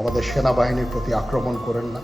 আমাদের সেনাবাহিনীর প্রতি আক্রমণ করেন না।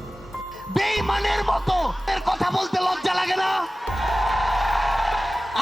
বেইমানের মতো এর কথা বলতে লজ্জা লাগে না।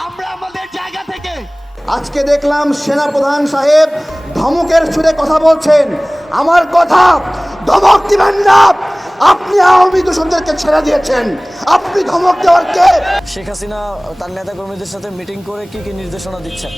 আমরা আমাদের জায়গা থেকে আজকে দেখলাম সেনাপ্রধান সাহেব ধমকের সুরে কথা বলছেন। আমার কথা ধমক দিবেন না। আপনি আওয়ামী দূষণদেরকে ছেড়ে দিয়েছেন। আপনি ধমক দেওয়ার কে? শেখ হাসিনা তার নেতা কর্মীদের সাথে মিটিং করে কি কি নির্দেশনা দিচ্ছেন?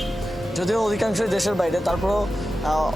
যদিও অধিকাংশই দেশের বাইরে তারপরও আহ,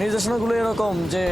নির্দেশনাগুলো এরকম যে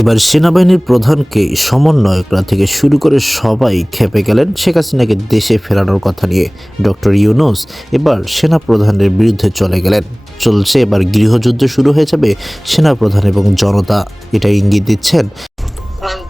এবার সেনাবাহিনীর প্রধানকে সমন্বয়করা থেকে শুরু করে সবাই খেপে গেলেন শেখ হাসিনাকে দেশে ফেরানোর কথা নিয়ে। ডক্টর ইউনুস এবার সেনা প্রধানের বিরুদ্ধে চলে গেলেন। চলছে এবার গৃহযুদ্ধ শুরু হয়ে যাবে সেনাপ্রধান এবং জনতা। এটা ইঙ্গিত দিচ্ছেন।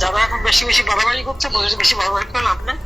যারা এখন বেশি বেশি করছে বলে বেশি করে লাভ নেই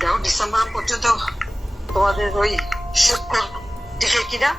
দেখো ডিসেম্বর পর্যন্ত তোমাদের ওই শুক্র দিকে কিনা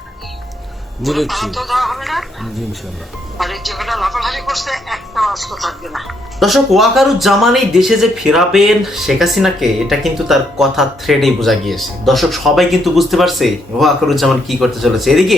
দর্শক ওয়াকারুজ্জামান এই দেশে যে ফেরাবেন শেখ হাসিনাকে এটা কিন্তু তার কথা থ্রেডেই বোঝা গিয়েছে। দর্শক সবাই কিন্তু বুঝতে পারছে ওয়াকারুজ্জামান কি করতে চলেছে। এদিকে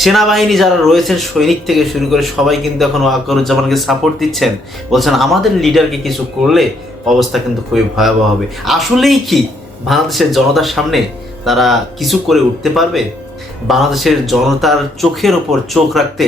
সেনাবাহিনী যারা রয়েছেন সৈনিক থেকে শুরু করে সবাই কিন্তু এখন ওয়াকারুজ্জামানকে সাপোর্ট দিচ্ছেন। বলছেন আমাদের লিডারকে কিছু করলে অবস্থা কিন্তু খুবই ভয়াবহ হবে। আসলেই কি? বাংলাদেশের জনতার সামনে তারা কিছু করে উঠতে পারবে? বাংলাদেশের জনতার চোখের ওপর চোখ রাখতে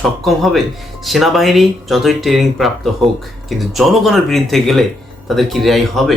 সক্ষম হবে? সেনাবাহিনী যতই ট্রেনিং প্রাপ্ত হোক, কিন্তু জনগণের বিরুদ্ধে গেলে তাদের কি রেয়াই হবে?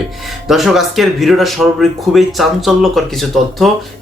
দর্শক, আজকের ভিডিওটা সর্বোপরি খুবই চাঞ্চল্যকর কিছু তথ্য।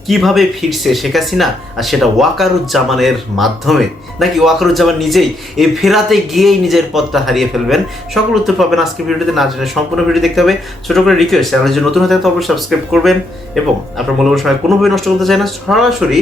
কীভাবে ফিরছে শেখ হাসিনা? আর সেটা ওয়াকারুজ্জামানের মাধ্যমে। নাকি ওয়াকারুজ্জামান নিজেই এই ফেরাতে গিয়েই নিজের পথটা হারিয়ে ফেলবেন? সকল উত্তর পাবেন আজকের ভিডিওতে না জেনে সম্পূর্ণ ভিডিও দেখতে হবে। ছোট করে রিকোয়েস্ট চ্যানেল যদি নতুন হতে তো অবশ্যই সাবস্ক্রাইব করবেন এবং আপনার মূল্যবান সময় কোনোভাবে নষ্ট করতে চায় না, সরাসরি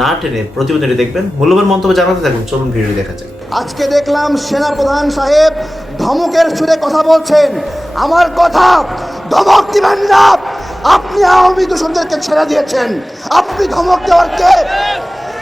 না টেনে প্রতিবেদনটি দেখবেন। মূল্যবান মন্তব্য জানাতে থাকুন। চলুন ভিডিও দেখা যায় আজকে দেখলাম সেনাপ্রধান সাহেব ধমকের সুরে কথা বলছেন। আমার কথা ধমক দিবেন না। আপনি আওয়ামী দূষণদেরকে ছেড়ে দিয়েছেন। আপনি ধমক দেওয়ার কে?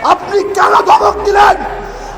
আপনি কেন ধমক দিলেন?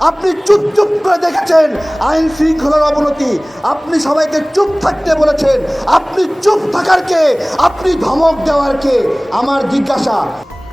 আপনি চুপ চুপ করে দেখেছেন আইন শৃঙ্খলার অবনতি। আপনি সবাইকে চুপ থাকতে বলেছেন। আপনি চুপ থাকার কে? আপনি ধমক দেওয়ার কে? আমার জিজ্ঞাসা।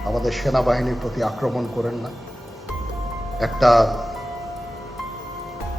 আমাদের সেনাবাহিনীর প্রতি আক্রমণ করেন না। একটা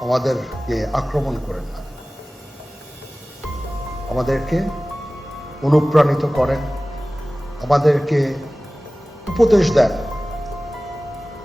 আমাদেরকে আক্রমণ করেন না আমাদেরকে অনুপ্রাণিত করেন। আমাদেরকে উপদেশ দেন।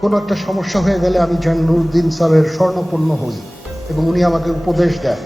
কোনো একটা সমস্যা হয়ে গেলে আমি যেন নুরুদ্দিন স্যারের স্বর্ণপূর্ণ হই এবং উনি আমাকে উপদেশ দেন।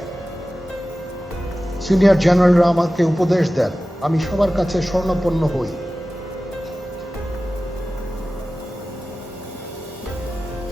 সিনিয়র জেনারেলরা আমাকে উপদেশ দেন। আমি সবার কাছে স্বর্ণপন্ন হই।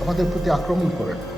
আমাদের প্রতি আক্রমণ করেন।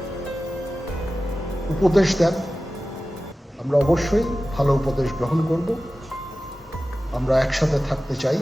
উপদেশ দেন আমরা অবশ্যই ভালো উপদেশ গ্রহণ করব। আমরা একসাথে থাকতে চাই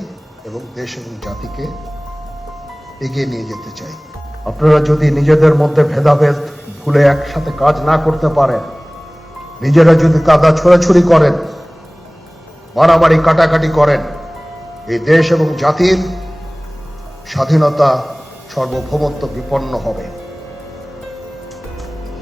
এবং দেশ এবং জাতিকে এগিয়ে নিয়ে যেতে চাই। আপনারা যদি নিজেদের মধ্যে ভেদাভেদ ভুলে একসাথে কাজ না করতে পারেন, নিজেরা যদি কাদা ছোড়াছুড়ি করেন, মারামারি কাটাকাটি করেন, এই দেশ এবং জাতির স্বাধীনতা সর্বভৌমত্ব বিপন্ন হবে।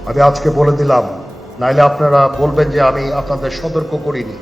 আমি আজকে বলে দিলাম, নাইলে আপনারা বলবেন যে আমি আপনাদের সতর্ক করিনি।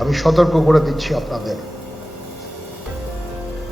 আমি সতর্ক করে দিচ্ছি আপনাদের।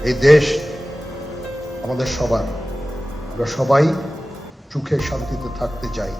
এই দেশ আমাদের সবার। আমরা সবাই সুখে শান্তিতে থাকতে চাই।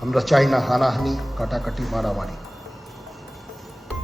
আমরা চাই না হানাহানি, কাটাকাটি, মারামারি।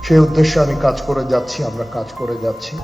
সেই উদ্দেশ্যে আমি কাজ করে যাচ্ছি, আমরা কাজ করে যাচ্ছি।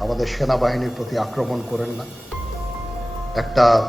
আমাদের সেনাবাহিনীর প্রতি আক্রমণ করেন না। একটা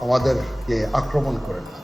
আমাদেরকে আক্রমণ করেন না।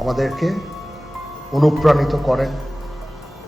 আমাদেরকে অনুপ্রাণিত করেন,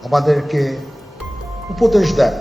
আমাদেরকে উপদেশ দেন।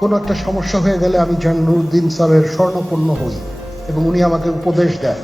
কোনো একটা সমস্যা হয়ে গেলে আমি যেন নুরুদ্দিন স্যারের স্বর্ণপূর্ণ হই এবং উনি আমাকে উপদেশ দেন।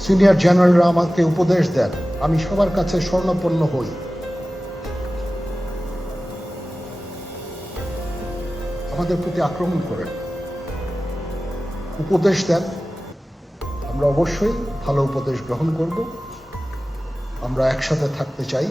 সিনিয়র জেনারেলরা আমাকে উপদেশ দেন, আমি সবার কাছে স্বর্ণপন্ন হই। আমাদের প্রতি আক্রমণ করেন। উপদেশ দেন। আমরা অবশ্যই ভালো উপদেশ গ্রহণ করব। আমরা একসাথে থাকতে চাই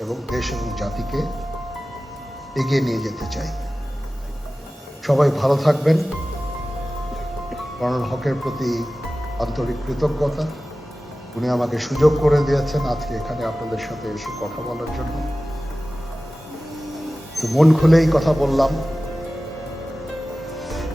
এবং দেশ এবং জাতিকে এগিয়ে নিয়ে যেতে চাই। সবাই ভালো থাকবেন। কর্নেল হকের প্রতি আন্তরিক কৃতজ্ঞতা। উনি আমাকে সুযোগ করে দিয়েছেন আজকে এখানে আপনাদের সাথে এসে কথা বলার জন্য। মন খুলেই কথা বললাম।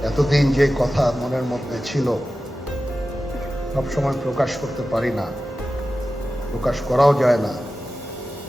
এতদিন যে কথা মনের মধ্যে ছিল, সবসময় প্রকাশ করতে পারি না। প্রকাশ করাও যায় না।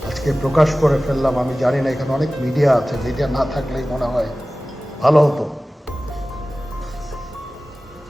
আজকে প্রকাশ করে ফেললাম, আমি জানি না, এখানে অনেক মিডিয়া আছে, মিডিয়া না থাকলেই মনে হয় ভালো হতো।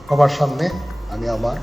সবার সামনে আমি আমার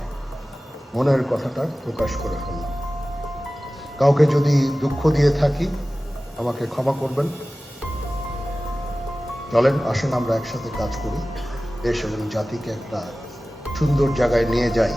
মনের কথাটা প্রকাশ করে ফেললাম। কাউকে যদি দুঃখ দিয়ে থাকি, আমাকে ক্ষমা করবেন। চলেন, আসুন, আমরা একসাথে কাজ করি। দেশ এবং জাতিকে একটা সুন্দর জায়গায় নিয়ে যাই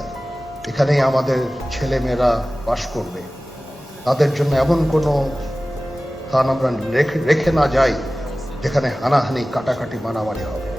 এখানেই আমাদের ছেলে মেয়েরা বাস করবে। তাদের জন্য এমন কোনো স্থান আমরা রেখে না যাই, যেখানে হানাহানি, কাটাকাটি, মারামারি হবে।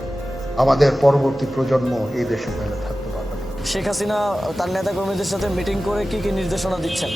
আমাদের পরবর্তী প্রজন্ম এই দেশে মেলে থাকতে পারবে শেখ হাসিনা তার নেতাকর্মীদের সাথে মিটিং করে কি কি নির্দেশনা দিচ্ছেন?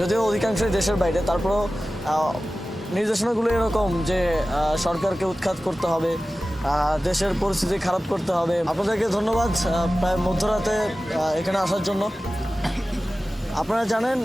যদিও অধিকাংশই দেশের বাইরে। তারপরও নির্দেশনাগুলো এরকম যে সরকারকে উৎখাত করতে হবে দেশের পরিস্থিতি খারাপ করতে হবে। আপনাদেরকে ধন্যবাদ প্রায় মধ্যরাতে এখানে আসার জন্য। আপনারা জানেন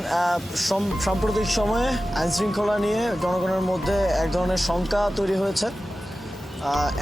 সাম্প্রতিক সময়ে আইন শৃঙ্খলা নিয়ে জনগণের মধ্যে এক ধরনের শঙ্কা তৈরি হয়েছে।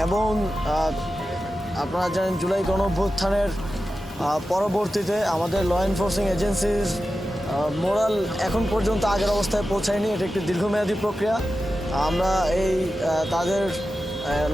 এবং আপনারা জানেন, জুলাই গণ অভ্যুত্থানের পরবর্তীতে আমাদের ল এনফোর্সিং এজেন্সির মোরাল এখন পর্যন্ত আগের অবস্থায় পৌঁছায়নি। এটা একটি দীর্ঘমেয়াদী প্রক্রিয়া। আমরা এই তাদের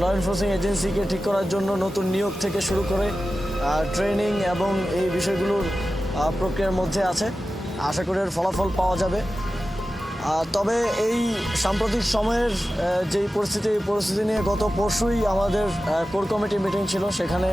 ল এনফোর্সিং এজেন্সিকে ঠিক করার জন্য নতুন নিয়োগ থেকে শুরু করে ট্রেনিং এবং এই বিষয়গুলোর প্রক্রিয়ার মধ্যে আছে। আশা করি এর ফলাফল পাওয়া যাবে। তবে এই সাম্প্রতিক সময়ের যেই পরিস্থিতি, এই পরিস্থিতি নিয়ে গত পরশুই আমাদের কোর কমিটি মিটিং ছিল। সেখানে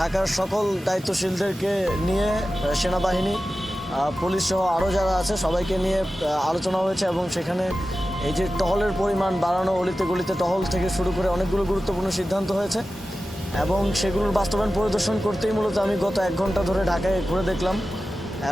ঢাকার সকল দায়িত্বশীলদেরকে নিয়ে সেনাবাহিনী পুলিশ সহ আরও যারা আছে, সবাইকে নিয়ে আলোচনা হয়েছে এবং সেখানে এই যে টহলের পরিমাণ বাড়ানো অলিতে গলিতে টহল থেকে শুরু করে অনেকগুলো গুরুত্বপূর্ণ সিদ্ধান্ত হয়েছে এবং সেগুলোর বাস্তবায়ন পরিদর্শন করতেই মূলত আমি গত এক ঘণ্টা ধরে ঢাকায় ঘুরে দেখলাম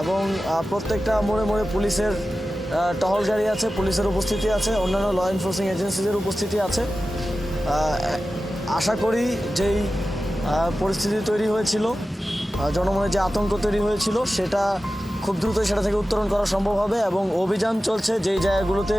এবং প্রত্যেকটা মোড়ে মোড়ে পুলিশের টহল গাড়ি আছে, পুলিশের উপস্থিতি আছে, অন্যান্য ল এনফোর্সিং এজেন্সিদের উপস্থিতি আছে। আশা করি যেই পরিস্থিতি তৈরি হয়েছিল জনমনে যে আতঙ্ক তৈরি হয়েছিল, সেটা খুব দ্রুতই সেটা থেকে উত্তরণ করা সম্ভব হবে এবং অভিযান চলছে যেই জায়গাগুলোতে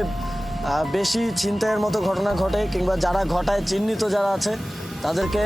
বেশি ছিনতাইয়ের মতো ঘটনা ঘটে কিংবা যারা ঘটায়, চিহ্নিত যারা আছে, তাদেরকে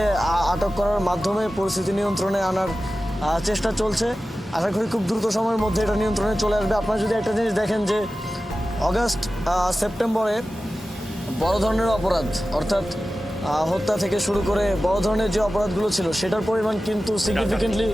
আটক করার মাধ্যমে পরিস্থিতি নিয়ন্ত্রণে আনার চেষ্টা চলছে। আশা করি খুব দ্রুত সময়ের মধ্যে এটা নিয়ন্ত্রণে চলে আসবে। আপনারা যদি একটা জিনিস দেখেন যে, অগাস্ট সেপ্টেম্বরে বড় ধরনের অপরাধ, অর্থাৎ হত্যা থেকে শুরু করে বড় ধরনের যে অপরাধগুলো ছিল, সেটার পরিমাণ কিন্তু সিগনিফিকেন্টলি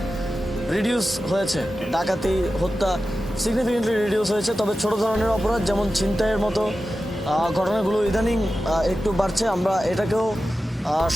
রিডিউস হয়েছে। ডাকাতি, হত্যা সিগনিফিকেন্টলি রিডিউস হয়েছে। তবে ছোট ধরনের অপরাধ, যেমন ছিনতাইয়ের মতো ঘটনাগুলো ইদানিং একটু বাড়ছে। আমরা এটাকেও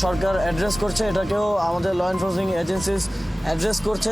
সরকার অ্যাড্রেস করছে, এটাকেও আমাদের ল এনফোর্সিং এজেন্সিস অ্যাড্রেস করছে।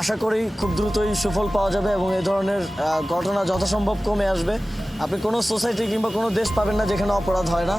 আশা করি খুব দ্রুতই সুফল পাওয়া যাবে এবং এই ধরনের ঘটনা যথাসম্ভব কমে আসবে। আপনি কোনো সোসাইটি কিংবা কোনো দেশ পাবেন না যেখানে অপরাধ হয় না।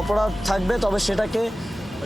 অপরাধ থাকবে, তবে সেটাকে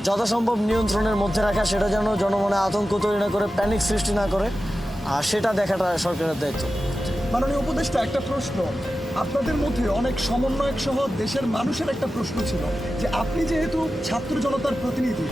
যথাসম্ভব নিয়ন্ত্রণের মধ্যে রাখা, সেটা যেন জনমনে আতঙ্ক তৈরি না করে প্যানিক সৃষ্টি না করে। আর সেটা দেখাটা সরকারের দায়িত্ব। মাননীয় উপদেষ্টা একটা প্রশ্ন। আপনাদের মধ্যে অনেক সমন্বয়ক সহ দেশের মানুষের একটা প্রশ্ন ছিল যে আপনি যেহেতু ছাত্র জনতার প্রতিনিধি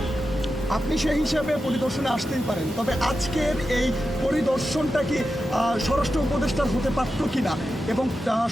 আপনি সেই হিসাবে পরিদর্শনে আসতেই পারেন। তবে আজকের এই পরিদর্শনটা কি স্বরাষ্ট্র উপদেষ্টার হতে পারত কিনা? এবং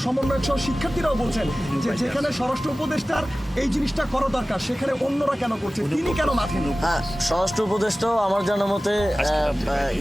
সমন্বয়ক সহ শিক্ষার্থীরাও বলছেন যে যেখানে স্বরাষ্ট্র উপদেষ্টার এই জিনিসটা করা দরকার সেখানে অন্যরা কেন করছে? তিনি কেন মাঠে নেই? হ্যাঁ স্বরাষ্ট্র উপদেষ্টাও আমার জানার মতে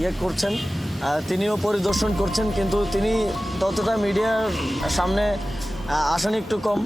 ইয়ে করছেন। তিনিও পরিদর্শন করছেন কিন্তু তিনি ততটা মিডিয়ার সামনে আসেন একটু কম।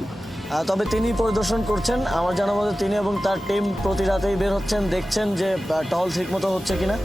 তবে তিনি পরিদর্শন করছেন। আমার জানা মতে তিনি এবং তার টিম প্রতি রাতেই বের হচ্ছেন দেখছেন যে টহল ঠিকমতো হচ্ছে কিনা।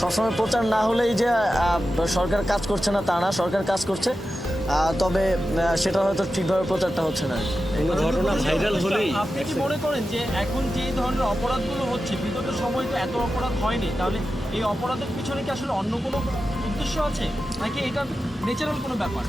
সবসময় প্রচার না হলেই যে সরকার কাজ করছে না তা না সরকার কাজ করছে। তবে সেটা হয়তো ঠিকভাবে প্রচারটা হচ্ছে না। ঘটনা ভাইরাল হলেই। আপনি কি মনে করেন যে এখন যে ধরনের অপরাধগুলো হচ্ছে বিগত সময় তো এত অপরাধ হয়নি তাহলে এই অপরাধের পিছনে কি আসলে অন্য কোনো উদ্দেশ্য আছে? নাকি এটা ন্যাচারাল কোনো ব্যাপার?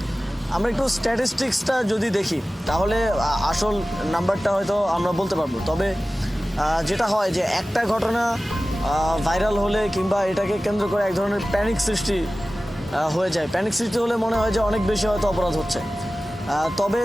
আমরা একটু স্ট্যাটিস্টিক্সটা যদি দেখি, তাহলে আসল নাম্বারটা হয়তো আমরা বলতে পারব। তবে যেটা হয় যে একটা ঘটনা ভাইরাল হলে কিংবা এটাকে কেন্দ্র করে এক ধরনের প্যানিক সৃষ্টি হয়ে যায়। প্যানিক সৃষ্টি হলে মনে হয় যে অনেক বেশি হয়তো অপরাধ হচ্ছে। তবে,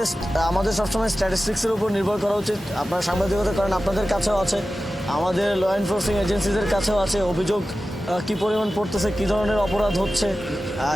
আমাদের সবসময় স্ট্যাটিস্টিক্সের উপর নির্ভর করা উচিত। আপনার সাংবাদিকতা করেন, আপনাদের কাছেও আছে। আমাদের ল এনফোর্সিং এজেন্সিদের কাছেও আছে অভিযোগ। কি পরিমাণ পড়তেছে, কি ধরনের অপরাধ হচ্ছে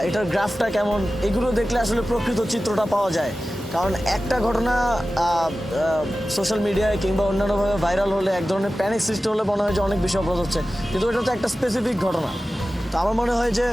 এটার গ্রাফটা কেমন, এগুলো দেখলে আসলে প্রকৃত চিত্রটা পাওয়া যায়। কারণ একটা ঘটনা সোশ্যাল মিডিয়ায় কিংবা অন্যান্যভাবে ভাইরাল হলে এক ধরনের প্যানিক সৃষ্টি হলে মনে হয় যে অনেক বেশি অপরাধ হচ্ছে। কিন্তু এটা তো একটা স্পেসিফিক ঘটনা। তো আমার মনে হয় যে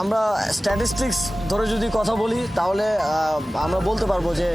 আমরা স্ট্যাটিস্টিক্স ধরে যদি কথা বলি, তাহলে আমরা বলতে পারব যে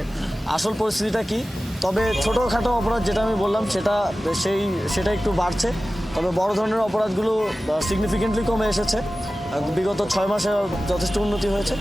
আসল পরিস্থিতিটা কি। তবে ছোটোখাটো অপরাধ যেটা আমি বললাম, সেটা সেই, সেটা একটু বাড়ছে। তবে বড় ধরনের অপরাধগুলো সিগনিফিকেন্টলি কমে এসেছে। বিগত ছয় মাসে যথেষ্ট উন্নতি হয়েছে।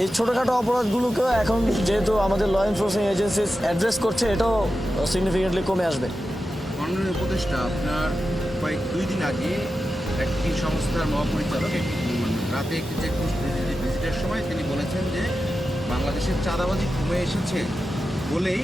এই ছোটোখাটো অপরাধগুলোকেও এখন যেহেতু আমাদের ল এনফোর্সিং এজেন্সিস অ্যাড্রেস করছে, এটাও সিগনিফিকেন্টলি কমে আসবে। মাননীয় উপদেষ্টা, আপনার কয়েক দুই দিন আগে একটি সংস্থার মহাপরিচালক রাতে একটি চেকপোস্ট ভিজিটের সময় তিনি বলেছেন যে বাংলাদেশের চাঁদাবাজি কমে এসেছে বলেই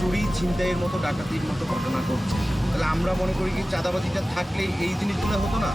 চুরি, ছিনতাইয়ের মতো, ডাকাতির মতো ঘটনা ঘটছে। তাহলে আমরা মনে করি কি চাঁদাবাজিটা থাকলে এই জিনিসগুলো হতো না?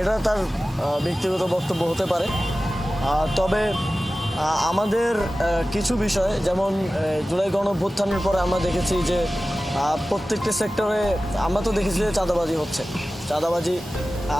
এটা তার ব্যক্তিগত বক্তব্য হতে পারে। তবে আমাদের কিছু বিষয়, যেমন জুলাই গণভ্যুত্থানের পরে আমরা দেখেছি যে প্রত্যেকটি সেক্টরে আমরা তো দেখেছি যে চাঁদাবাজি হচ্ছে। চাঁদাবাজি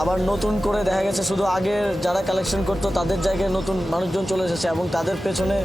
আবার নতুন করে দেখা গেছে, শুধু আগের যারা কালেকশন করতো তাদের জায়গায় নতুন মানুষজন চলে এসেছে এবং তাদের পেছনে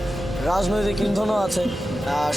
রাজনৈতিক ইন্ধনও আছে।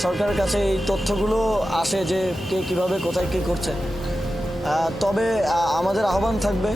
সরকারের কাছে এই তথ্যগুলো আসে যে কে কীভাবে, কোথায় কী করছে। তবে আমাদের আহ্বান থাকবে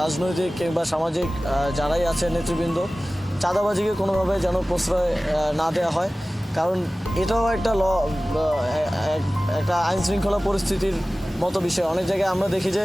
রাজনৈতিক কিংবা সামাজিক যারাই আছে নেতৃবৃন্দ, চাঁদাবাজিকে কোনোভাবে যেন প্রশ্রয় না দেওয়া হয়। কারণ এটাও একটা ল একটা আইন শৃঙ্খলা পরিস্থিতির মতো বিষয়। অনেক জায়গায় আমরা দেখি যে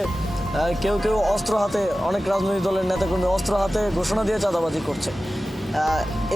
কেউ কেউ অস্ত্র হাতে, অনেক রাজনৈতিক দলের নেতাকর্মী অস্ত্র হাতে ঘোষণা দিয়ে চাঁদাবাজি করছে।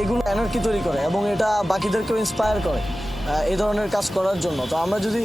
এগুলো এনার্কি তৈরি করে এবং এটা বাকিদেরকেও ইন্সপায়ার করে এই ধরনের কাজ করার জন্য। তো আমরা যদি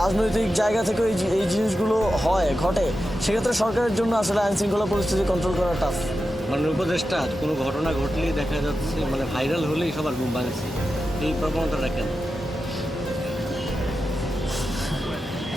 রাজনৈতিক জায়গা থেকে এই জিনিসগুলো হয়, ঘটে, সেক্ষেত্রে সরকারের জন্য আসলে আইন শৃঙ্খলা পরিস্থিতি কন্ট্রোল করা টাফ মানে উপদেষ্টা কোনো ঘটনা ঘটলেই দেখা যাচ্ছে মানে ভাইরাল হলেই সবার ঘুম ভাঙছে। এই প্রবণতাটা কেন?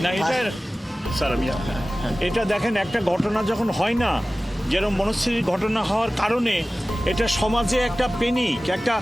না এটা স্যার আমি এটা দেখেন একটা ঘটনা যখন হয় না যেরকম মনস্থির ঘটনা হওয়ার কারণে এটা সমাজে একটা পেনিক একটা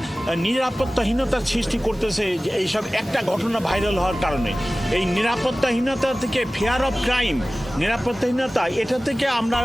নিরাপত্তাহীনতার সৃষ্টি করতেছে যে এইসব একটা ঘটনা ভাইরাল হওয়ার কারণে। এই নিরাপত্তাহীনতা থেকে ফেয়ার অফ ক্রাইম নিরাপত্তাহীনতা এটা থেকে আমরা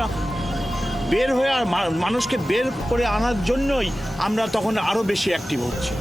বের হয়ে আর মানুষকে বের করে আনার জন্যই আমরা তখন আরও বেশি অ্যাক্টিভ হচ্ছি।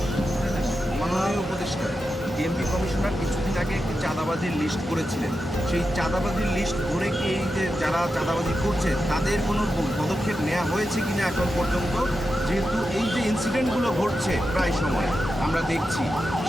মাননীয় উপদেষ্টা ডিএমপি কমিশনার আগে একটি চাঁদাবাজির লিস্ট করেছিলেন। সেই চাঁদাবাজির লিস্ট ধরে কি এই যে যারা চাঁদাবাজি করছে, তাদের কোনো পদক্ষেপ নেওয়া হয়েছে কি না এখন পর্যন্ত? যেহেতু এই যে ইনসিডেন্টগুলো ঘটছে প্রায় সময়, আমরা দেখছি।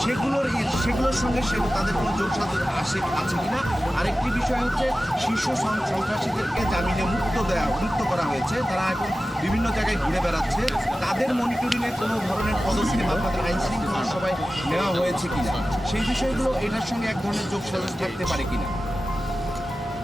সেগুলোর সেগুলোর সঙ্গে সে তাদের কোনো যোগসাধন আসে আছে কিনা? আরেকটি বিষয় হচ্ছে, শীর্ষ সন- সন্ত্রাসীদেরকে জামিনে মুক্ত দেওয়া মুক্ত করা হয়েছে। তারা এখন বিভিন্ন জায়গায় ঘুরে বেড়াচ্ছে। তাদের মনিটরিংয়ে কোনো ধরনের পদক্ষেপ আপনাদের আইন শৃঙ্খলা সবাই নেওয়া হয়েছে কিনা? সেই বিষয়গুলো এটার সঙ্গে এক ধরনের যোগসাধন থাকতে পারে কিনা?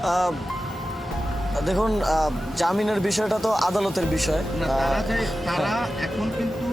আহ, দেখুন জামিনের বিষয়টা তো আদালতের বিষয়। না তারা এখন কিন্তু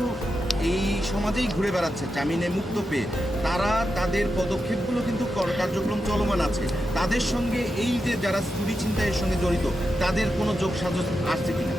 এই সমাজেই ঘুরে বেড়াচ্ছে জামিনে মুক্ত পেয়ে। তারা তাদের পদক্ষেপগুলো কিন্তু কর- কার্যক্রম চলমান আছে। তাদের সঙ্গে এই যে যারা চুরি ছিনতাইয়ের সঙ্গে জড়িত তাদের কোনো যোগ সাজস আসছে কিনা?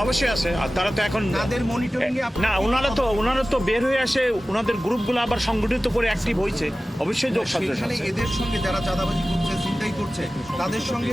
অবশ্যই আছে আর তারা তো এখন তাদের এ না ওনারা তো ওনারা তো বের হয়ে আসে ওনাদের গ্রুপগুলো আবার সংগঠিত করে অ্যাক্টিভ হয়েছে অবশ্যই যোগ সেখানে এদের সঙ্গে যারা চাঁদাবাজি করছে ছিনতাই করছে তাদের সঙ্গে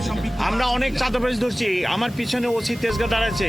আমরা অনেক চাঁদাবাজ ধরছি। আমার পিছনে ওসি তেজগা দাঁড়াচ্ছে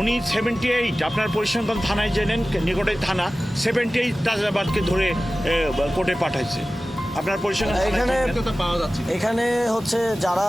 উনি সেভেন্টি এইট আপনার পরিসংখ্যান থানায় জেনেন নিকটে থানা সেভেন্টি এইট চাঁদাবাদকে ধরে কোর্টে পাঠাইছে। আপনার পরিসংখ্যান এখানে এখানে হচ্ছে যারা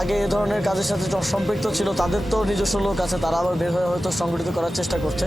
আগে এ ধরনের কাজের সাথে সম্পৃক্ত ছিল তাদের তো নিজস্ব লোক আছে তারা আবার বের হয়ে হয়তো সংগঠিত করার চেষ্টা করছে।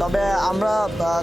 তবে আমরা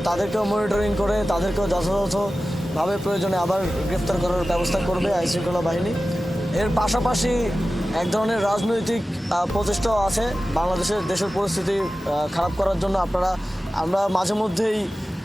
তাদেরকেও মনিটরিং করে তাদেরকেও যথাযথভাবে প্রয়োজনে আবার গ্রেফতার করার ব্যবস্থা করবে আইনশৃঙ্খলা বাহিনী। এর পাশাপাশি এক ধরনের রাজনৈতিক প্রচেষ্টাও আছে। বাংলাদেশের দেশের পরিস্থিতি খারাপ করার জন্য আপনারা আমরা মাঝে মধ্যেই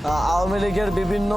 আওয়ামী লীগের বিভিন্ন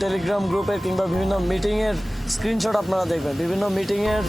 টেলিগ্রাম গ্রুপের কিংবা বিভিন্ন মিটিংয়ের স্ক্রিনশট আপনারা দেখবেন। বিভিন্ন মিটিংয়ের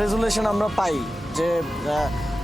রেজুলেশন আমরা পাই যে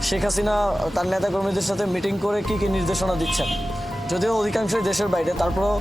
শেখ হাসিনা তার নেতাকর্মীদের সাথে মিটিং করে কি কি নির্দেশনা দিচ্ছেন। যদিও অধিকাংশই দেশের বাইরে, তারপরও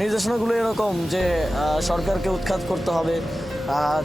নির্দেশনাগুলো এরকম যে সরকারকে উৎখাত করতে হবে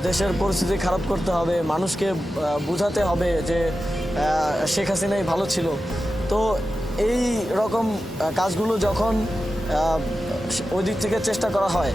দেশের পরিস্থিতি খারাপ করতে হবে, মানুষকে বোঝাতে হবে যে শেখ হাসিনাই ভালো ছিল। তো এই রকম কাজগুলো যখন ওই দিক থেকে চেষ্টা করা হয়।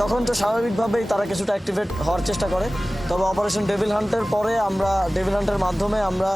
তখন তো স্বাভাবিকভাবেই তারা কিছুটা অ্যাক্টিভেট হওয়ার চেষ্টা করে। তবে অপারেশন ডেভিল হান্টের পরে আমরা ডেভিল হান্টের মাধ্যমে আমরা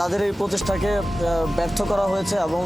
তাদের এই প্রচেষ্টাকে ব্যর্থ করা হয়েছে এবং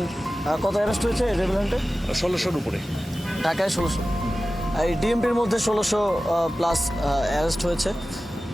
কত অ্যারেস্ট হয়েছে ডেভিল হান্টে ষোলোশোর উপরে। ঢাকায় ষোলোশো। এই ডিএমপির মধ্যে ষোলোশো প্লাস অ্যারেস্ট হয়েছে।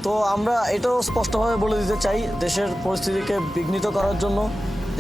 তো আমরা এটাও স্পষ্টভাবে বলে দিতে চাই দেশের পরিস্থিতিকে বিঘ্নিত করার জন্য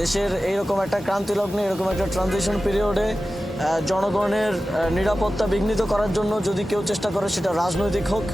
দেশের এইরকম একটা ক্রান্তিলগ্নে এরকম একটা ট্রানজিশন পিরিয়ডে জনগণের নিরাপত্তা বিঘ্নিত করার জন্য যদি কেউ চেষ্টা করে, সেটা রাজনৈতিক হোক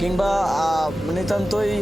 কিংবা নিতান্তই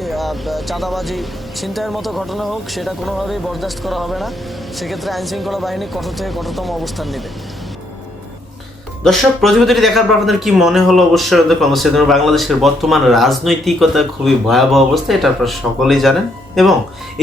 চাঁদাবাজি, ছিনতাইয়ের মতো ঘটনা হোক, সেটা কোনোভাবেই বরদাস্ত করা হবে না। সেক্ষেত্রে আইনশৃঙ্খলা বাহিনী কঠোর থেকে কঠোরতম অবস্থান নেবে। দর্শক, প্রতিবেদনটি দেখার পর আপনাদের কি মনে হলো? অবশ্যই সেকশনে বাংলাদেশের বর্তমান রাজনৈতিকতা খুবই ভয়াবহ অবস্থা, এটা আপনারা সকলেই জানেন। এবং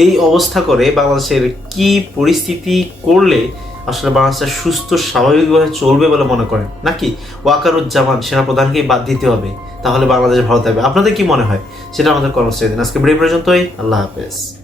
এই অবস্থা করে বাংলাদেশের কি পরিস্থিতি করলে আসলে বাংলাদেশটা সুস্থ, স্বাভাবিকভাবে চলবে বলে মনে করেন। নাকি? ওয়াকারুজ্জামান, সেনাপ্রধানকেই বাদ দিতে হবে, তাহলে বাংলাদেশ ভালো থাকবে আপনাদের কি মনে হয়? সেটা আমাদের কর্মসূচি দিন আজকে ব্রেক পর্যন্তই। আল্লাহ হাফেজ।